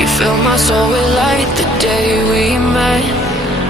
You fill my soul with light the day we met.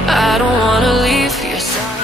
I don't wanna leave your side.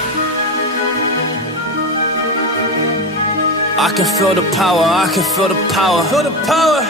I can feel the power, I can feel the power. Feel the power.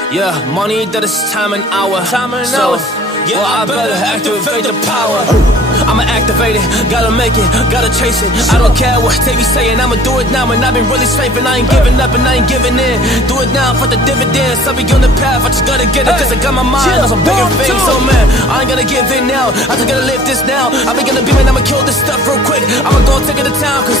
Yeah, money that is time and hour. Time and so, hours. Yeah, well, I I better better activate the activate the power. I'ma activate it, gotta make it, gotta chase it. I don't care what they be saying, I'ma do it now. And I've been really straight, and I ain't giving up and I ain't giving in. Do it now for the dividends. I'll be on the path, I just gotta get it, cause I got my mind on some bigger things. So, oh, man, I ain't gonna give in now. I just gotta live this now. I be gonna be man, I'ma kill this stuff real quick. I'ma go take it to town, cause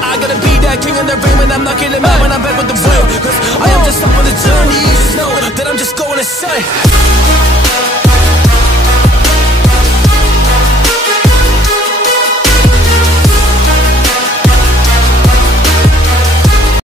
I gotta be that king in the ring when I'm knocking it out. When I'm back with the win, cause I am just up on the journey. You just know that I'm just going to insane.